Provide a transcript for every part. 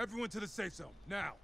Everyone to the safe zone, now!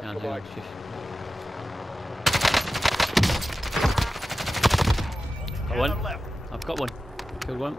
Down here. Shush. Got one. I've got one. Killed one.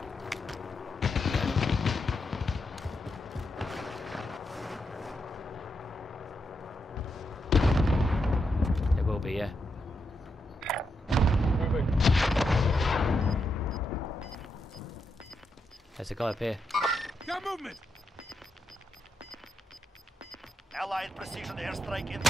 There will be, yeah. There's a guy up here. Got movement! Allied precision airstrike in.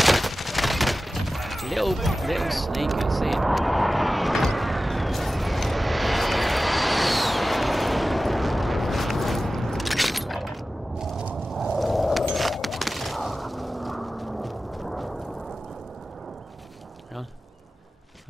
Little, little sneak, I see him.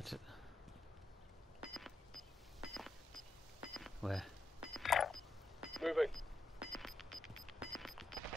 That's it. Where? Moving. Enemy cluster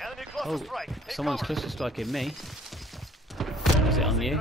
Oh, someone's cluster striking me. Is it on you?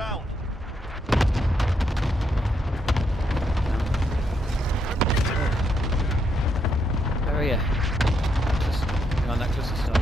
Where are you? Just behind that cluster strike.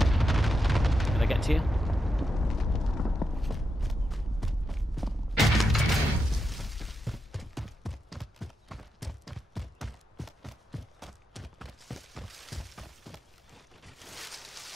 Can I get to you?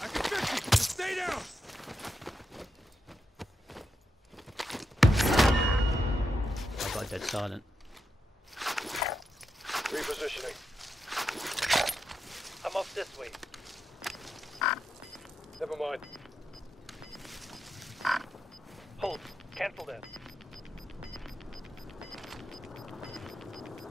I can fix you! Just stay down! I got dead silent. Repositioning. I'm off this way. Never mind. Hold. Cancel that.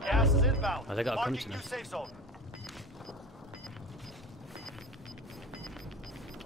Gas is inbound. Oh, they gotta come Marking to new safe zone.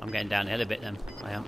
I'm getting downhill a bit then. I am.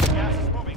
Gas is moving.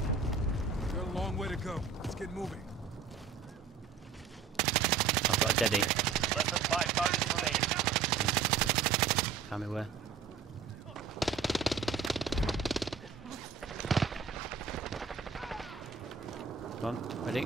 Got a long way to go. Let's get moving. I've got. Less than five remain. Tell me where. Come on, ready?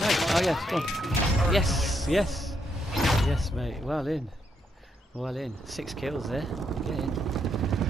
No, oh yes, come on. Yes, yes. Yes, mate. Well in. Well in. Six kills there. Get in.